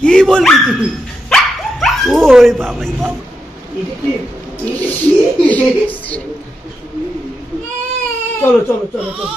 কি বললি তুই? ওরে বাবাই বাবা। চলো চলো চলো চলো।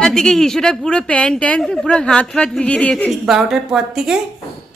তার দিকে হিসুটা পুরো প্যান্ট ট্যান্ট পুরো হাত ফাত ভিজিয়ে দিয়েছে। বারোটার পর থেকে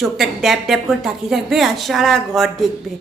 চোখটা ড্যাব ড্যাব করে তাকিয়ে থাকবে আর সারা ঘর দেখবে।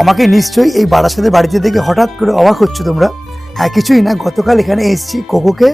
আমাকে নিশ্চয়ই এই বারাসাতের বাড়িতে দেখে হঠাৎ করে অবাক হচ্ছে তোমরা। হ্যাঁ কিছুই না, গতকাল এখানে এসেছি কোকোকে,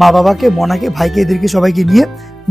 মা বাবাকে, মনাকে, ভাইকে, এদেরকে, সবাইকে নিয়ে।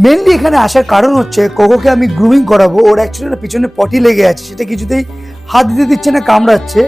মেনলি এখানে আসার কারণ হচ্ছে কোকোকে আমি গ্রুমিং করাবো, ওর অ্যাকচুয়ালি পিছনে পটি লেগে আছে, সেটা কিছুতেই হাত দিতে দিচ্ছে না, কামড়াচ্ছে।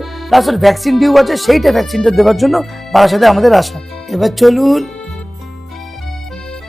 ওর ভ্যাকসিন ডিউ আছে, সেইটা ভ্যাকসিনটা দেওয়ার জন্য বারাসাতে আমাদের আসা। এবার চলুন।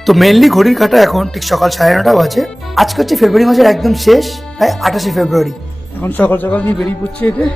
তো মেনলি ঘড়ির কাটা এখন ঠিক সকাল সাড়ে নটা বাজে। আজকে হচ্ছে ফেব্রুয়ারি মাসের একদম শেষ, প্রায় আঠাশে ফেব্রুয়ারি এখন সকাল সকাল নিয়ে বেরিয়ে পড়ছি একে।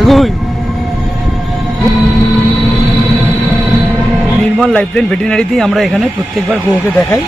এগুই। নির্মল লাইফলাইন ভেটেরিনারিতেই আমরা এখানে প্রত্যেকবার গোকে দেখাই।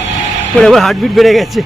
ওর এবার হার্টবিট বেড়ে গেছে।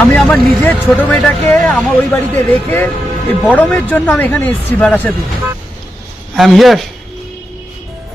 আমি আমার নিজের ছোট মেয়েটাকে আমার ওই বাড়িতে রেখে এই বড় মেয়ের জন্য আমি এখানে এসেছি বারাসাতে। আই এম হিয়ার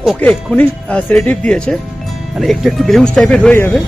ওকে এক্ষুনি সেরেটিভ দিয়েছে। মানে একটু একটু বেহুস টাইপের হয়ে যাবে।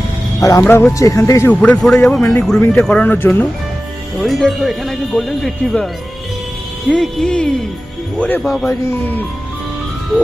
আর আমরা হচ্ছে এখান থেকে সে উপরের ফ্লোরে যাব মেনলি গ্রুমিংটা করানোর জন্য। ওই দেখো, এখানে একজন গোল্ডেন রিট্রিভার কি কি? ওরে বাবা রে। ও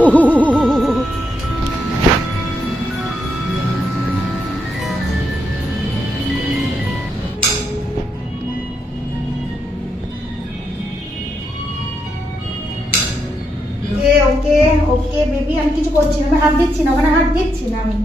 ওকে ওকে বেবি আমি কিছু করছি না। আমি হাত দিচ্ছি না, ওখানে হাত দিচ্ছি না আমি।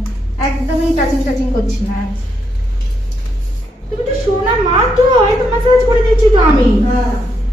একদমই টাচিং টাচিং করছি না। মা তো এই তো ম্যাসাজ করে দিচ্ছি তো আমি।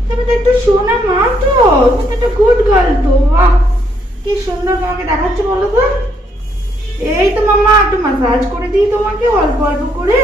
তুমি তো একটু সোনা মা তো তুমি তো একটা গুড গার্ল তো বাহ। কি সুন্দর তোমাকে দেখাচ্ছে বলো তো। এই তো মামা একটু ম্যাসাজ করে দিই তোমাকে অল্প অল্প করে।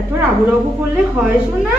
এত রাবু রাবু করলে হয় সোনা।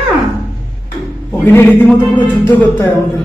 ওকে নিয়ে রীতিমতো পুরো যুদ্ধ করতে হয় আমাদের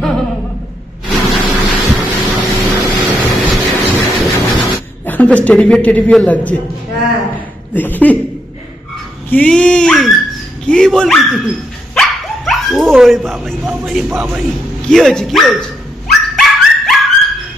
এখন বেশ টেডিবিয়ার টেডিবিয়ার লাগছে। হ্যাঁ। দেখি। কি? কি বলবি তুই? ওরে বাবাই বাবাই বাবাই। কি হয়েছে কি হয়েছে?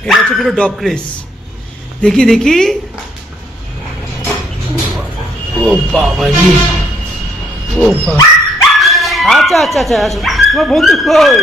এটা হচ্ছে পুরো ডগ ক্রেস দেখি দেখি। ও বাবা জি ও বাবা। আচ্ছা আচ্ছা আচ্ছা আচ্ছা। তোমার বন্ধু কই?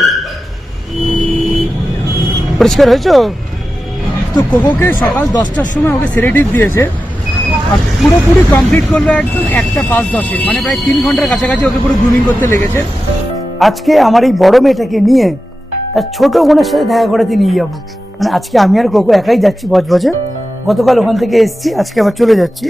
পরিষ্কার হয়েছো? তো কোকোকে সকাল দশটার সময় ওকে সেরেটিভ দিয়েছে। পুরোপুরি কমপ্লিট করল একদম একটা পাঁচ দশে মানে প্রায় তিন ঘণ্টার কাছাকাছি ওকে পুরো গ্রুমিং করতে লেগেছে। আজকে আমার এই বড় মেয়েটাকে নিয়ে তার ছোট বোনের সাথে দেখা করাতে নিয়ে যাব। মানে আজকে আমি আর কোকো একাই যাচ্ছি বজবজে। গতকাল ওখান থেকে এসেছি আজকে আবার চলে যাচ্ছি।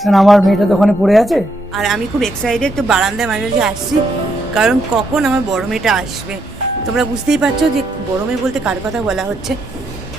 কারণ আমার মেয়েটা তো ওখানে পড়ে আছে। আর আমি খুব এক্সাইটেড তো বারান্দায় মাঝে মাঝে আসছি কারণ কখন আমার বড় মেয়েটা আসবে? তোমরা বুঝতেই পারছ যে বড় মেয়ে বলতে কার কথা বলা হচ্ছে?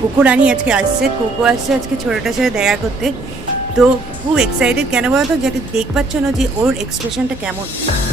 কোকো রানী আজকে আসছে কোকো আসছে আজকে ছোটোটার সাথে দেখা করতে। তো খুব এক্সাইটেড কেন বলতো? যাতে দেখ পাচ্ছ না যে ওর এক্সপ্রেশনটা কেমন?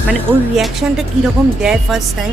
মানে ওর রিয়াকশনটা কীরকম দেয় ফার্স্ট টাইম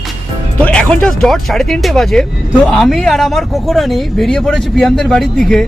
তো এখন জাস্ট ডট সাড়ে তিনটে বাজে। তো আমি আর আমার কোকোরানি বেরিয়ে পড়েছি পিয়ামদের বাড়ির দিকে।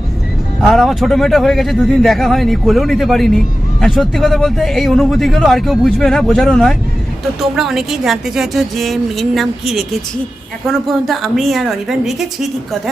আর আমার ছোট মেয়েটা হয়ে গেছে দুদিন দেখা হয়নি কোলেও নিতে পারিনি। আর সত্যি কথা বলতে এই অনুভূতিগুলো আর কেউ বুঝবে না বোঝারও নয়। তো তোমরা অনেকেই জানতে চাইছো যে মেয়ের নাম কি রেখেছি? এখনও পর্যন্ত আমি আর অনিবান রেখেছি ঠিক কথা।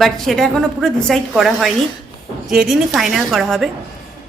বাট সেটা এখনও পুরো ডিসাইড করা হয়নি। যেদিনই ফাইনাল করা হবে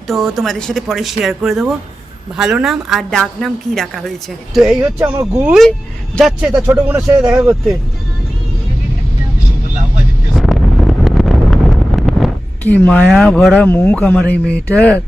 তো তোমাদের সাথে পরে শেয়ার করে দেবো। ভালো নাম আর ডাক নাম কি রাখা হয়েছে? তো এই হচ্ছে আমার গুই। যাচ্ছে তার ছোট বোনের সাথে দেখা করতে। কি মায়া ভরা মুখ আমার এই মেয়েটার।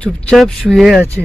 চুপচাপ শুয়ে আছে।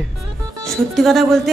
সত্যি কথা বলতে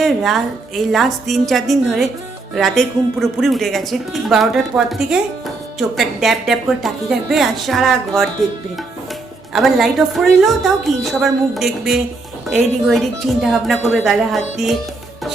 এই লাস্ট তিন চার দিন ধরে রাতে ঘুম পুরোপুরি উঠে গেছে। বারোটার পর থেকে চোখটা ড্যাব ড্যাব করে তাকিয়ে থাকবে আর সারা ঘর দেখবে। আবার লাইট অফ করে এলেও তাও কি? সবার মুখ দেখবে, এইদিক ওইদিক চিন্তা ভাবনা করবে, গালে হাত দিয়ে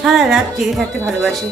সারা রাত জেগে থাকতে ভালোবাসে।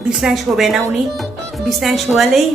বিছনায় শোবে না উনি। বিছনায় শোয়ালেই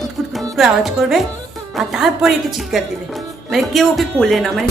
কুটকুট কুটকুট করে আওয়াজ করবে আর তারপরে একটু চিৎকার দেবে। মানে কেউ ওকে কোলে না মানে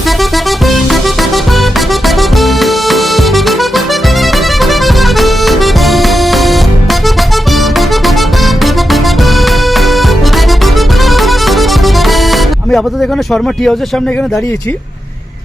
আমি আপাতত এখানে শর্মা টি হাউসের সামনে এখানে দাঁড়িয়েছি।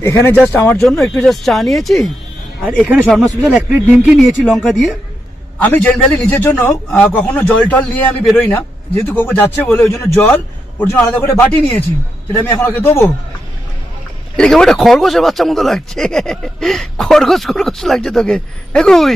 এখানে জাস্ট আমার জন্য একটু জাস্ট চা নিয়েছি, আর এখানে শর্মা স্পেশাল এক প্লেট ডিমকি নিয়েছি লঙ্কা দিয়ে। আমি জেনারেলি নিজের জন্য কখনো জল টল নিয়ে আমি বেরোই না। যেহেতু কোকো যাচ্ছে বলে ওই জন্য জল, ওর জন্য আলাদা করে বাটি নিয়েছি, যেটা আমি এখন ওকে দেবো। এটা কেমন একটা খরগোশের বাচ্চা মতো লাগছে? খরগোশ খরগোশ লাগছে তোকে। এগুই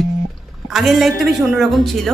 আগের লাইফটা বেশ অন্যরকম ছিল।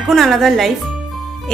এখন আলাদা লাইফ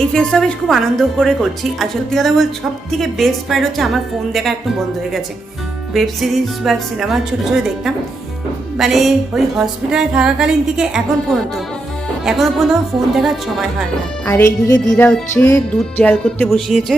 এই ফেসটা বেশ খুব আনন্দ করে করছি। আর সত্যি কথা বলতে সব থেকে বেস্ট পার্ট হচ্ছে আমার ফোন দেখা একটু বন্ধ হয়ে গেছে। ওয়েব সিরিজ বা সিনেমা ছোটো ছোটো দেখতাম। মানে ওই হসপিটালে থাকাকালীন থেকে এখন পর্যন্ত এখনও পর্যন্ত আমার ফোন দেখার সময় হয় না। আর এইদিকে দিদা হচ্ছে দুধ জাল করতে বসিয়েছে।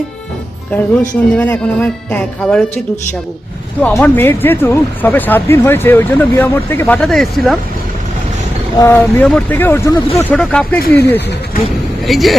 কারণ রোজ সন্ধ্যেবেলা এখন আমার খাবার হচ্ছে দুধ সাবু। তো আমার মেয়ের যেহেতু সবে সাত দিন হয়েছে ওই জন্য মিয়ামোর থেকে বাটাতে এসেছিলাম। মিয়ামোর থেকে ওর জন্য দুটো ছোট কাপ কেক নিয়ে নিয়েছি। এই যে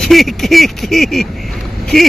কি কি কি কি?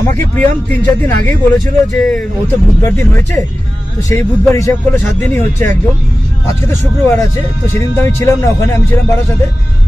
আমাকে প্রিয়াম তিন চার দিন আগেই বলেছিল যে ও তো বুধবার দিন হয়েছে তো সেই বুধবার হিসাব করলে সাত দিনই হচ্ছে একদম। আজকে তো শুক্রবার আছে তো সেদিন তো আমি ছিলাম না ওখানে আমি ছিলাম বাড়ার সাথে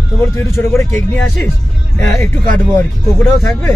তো বলে তুই একটু ছোটো করে কেক নিয়ে আসিস? একটু কাটবো আর কি। কোকোটাও থাকবে?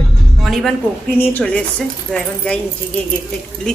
অনিবান কোকটি নিয়ে চলে এসছে। তো এখন যাই নিচে গিয়ে গেটটা খুলি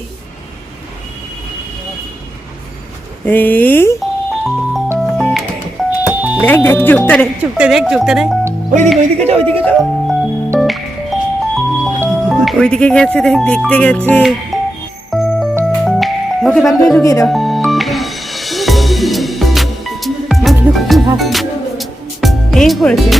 এই দেখ দেখ চোখটা দেখ চোখটা দেখ চোখটা দেখ। ওইদিকে ওইদিকে যাও ওইদিকে যাও। ওইদিকে গেছে দেখ দেখতে গেছে। ওকে বাড়ি করে ঢুকিয়ে দাও। এই করেছে।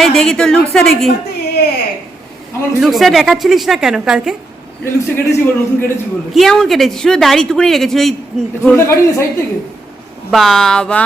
এই দেখি তোর লুকসা দেখি। লুকসা দেখাচ্ছিলিস না কেন কালকে? কেটেছি কেটেছি কি এমন কেটেছিস? শুধু দাড়ি টুকুনি রেখেছি ওই বাবা।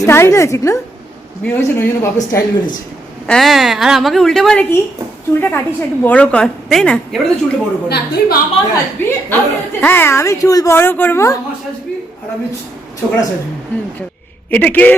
স্টাইল হয়েছে এগুলো? মেয়ে হয়েছে না ওই জন্য বাপের স্টাইল বেড়েছে। হ্যাঁ আর আমাকে উল্টে বলে কি? চুলটা কাটিস একটু বড় কর তাই না? এবারে তো চুলটা বড় করে তুই মামা থাকবি আমি হ্যাঁ আমি চুল বড় করব। মামা সাজবি আর আমি ছোকরা সাজবি। এটা কে?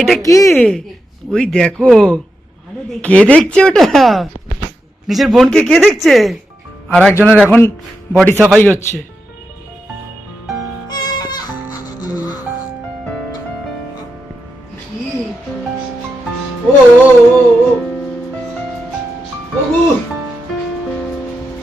এটা কে? ওই দেখো। কে দেখছে ওটা? নিজের বোনকে কে দেখছে? আর একজনের এখন বডি সাফাই হচ্ছে। ও ওগু।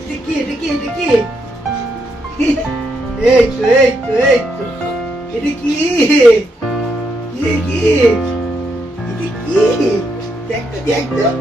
দেখি দেখি দেখি এই তো এই তো এই তো। এটা দেখ দেখ।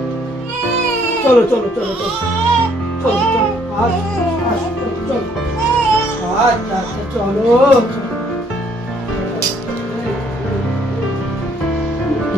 চলো চলো চলো চলো। চলো চলো। আচ্ছা আচ্ছা চলো।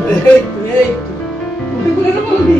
তো। এই তো উঠে বলে না বলবি।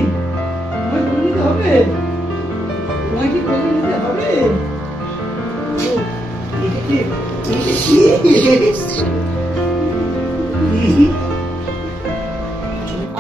তোমায় বলে নিতে হবে। তোমায় কি বলে নিতে হবে? ও, এটা কি এটা কি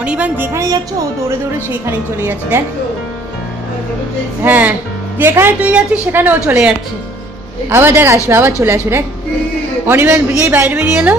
অনিবান যেখানে যাচ্ছে ও দৌড়ে দৌড়ে সেইখানেই চলে যাচ্ছে দেখ। হ্যাঁ যেখানে তুই যাচ্ছিস সেখানে ও চলে যাচ্ছে। আবার দেখ আসবে আবার চলে আসবে দেখ। অনিবান যেই বাইরে বেরিয়ে এলো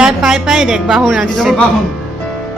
তার পায়ে পায়ে দেখ বাহন আছে বাহন।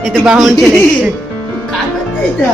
এই তো বাহন চলে এটা?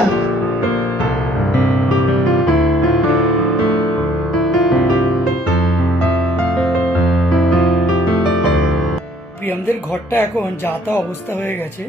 প্রিয়মদের ঘরটা এখন যা তা অবস্থা হয়ে গেছে।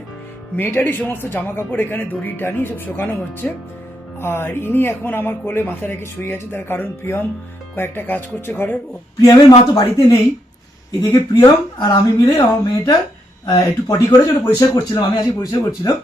মেয়েটারই সমস্ত জামা কাপড় এখানে দড়ি টানি সব শোকানো হচ্ছে। আর ইনি এখন আমার কোলে মাথা রেখে শুয়ে আছে তার কারণ প্রিয়ম কয়েকটা কাজ করছে ঘরের। ও- প্রিয়মের মা তো বাড়িতে নেই। এদিকে প্রিয়ম আর আমি মিলে আমার মেয়েটা আহ, একটু পটি ওটা পরিষ্কার করছিলাম আমি আজকে পরিষ্কার করছিলাম।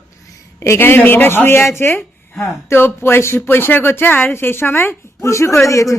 এখানে মেয়েটা শুয়ে আছে। হ্যাঁ। তো পয়সা- পয়সা করছে আর সেই সময় হিসু করে দিয়েছে।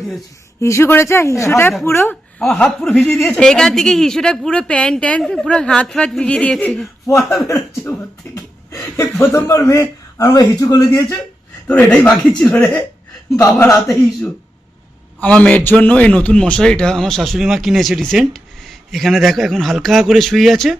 হিসু করেছে আর হিসুটা পুরো আমার হাত পুরো ভিজিয়ে দিয়েছে এখান থেকে হিসুটা পুরো প্যান্ট ট্যান্ট পুরো হাত ফাত ভিজিয়ে দিয়েছে। পড়া বেরোচ্ছে ওর থেকে। প্রথমবার মেয়ে আমাকে হিচু করে দিয়েছে তোর এটাই বাকি ছিল রে। বাবার হাতে আমার মেয়ের জন্য এই নতুন মশারিটা আমার শাশুড়ি মা কিনেছে রিসেন্ট এখানে দেখো এখন হালকা করে শুয়ে আছে।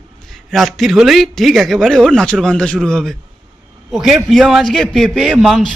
রাত্রির হলেই ঠিক একেবারে ওর নাচর বান্ধা শুরু হবে। ওকে প্রিয়া মাছকে পেঁপে মাংস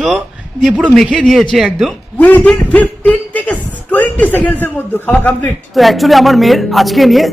দিয়ে পুরো মেখে দিয়েছে একদম। উইদিন ফিফটিন থেকে টোয়েন্টি সেকেন্ডসের মধ্যে খাওয়া কমপ্লিট তো অ্যাকচুয়ালি আমার মেয়ের আজকে নিয়ে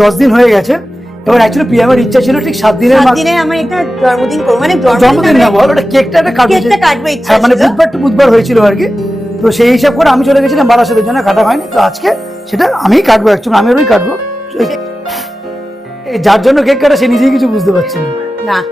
দশ দিন হয়ে গেছে। এবার অ্যাকচুয়ালি প্রিয়ামের ইচ্ছা ছিল ঠিক সাত দিনের সাত দিনে আমার একটা জন্মদিন করব মানে জন্মদিন না বল ওটা কেকটা একটা কাটবো কেকটা কাটবো ইচ্ছা হ্যাঁ মানে বুধবার টু বুধবার হয়েছিল আর কি। তো সেই হিসাব করে আমি চলে গেছিলাম বারাসাতের জন্য কাটা হয়নি। তো আজকে সেটা আমিই কাটবো অ্যাকচুয়ালি আমি ওই কাটবো। যার জন্য কেক কাটা সে নিজেই কিছু বুঝতে পারছে না। না।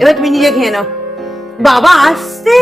এবার তুমি নিজে খেয়ে নাও। বাবা আসতে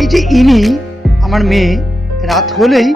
এই যে ইনি আমার মেয়ে রাত হলেই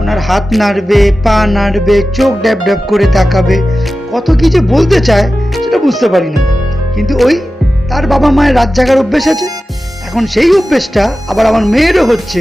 ওনার হাত নাড়বে পা নাড়বে চোখ ড্যাব ড্যাব করে তাকাবে। কত কি যে বলতে চায় সেটা বুঝতে পারি না। কিন্তু ওই তার বাবা মায়ের রাত জাগার অভ্যেস আছে। এখন সেই অভ্যেসটা আবার আমার মেয়েরও হচ্ছে।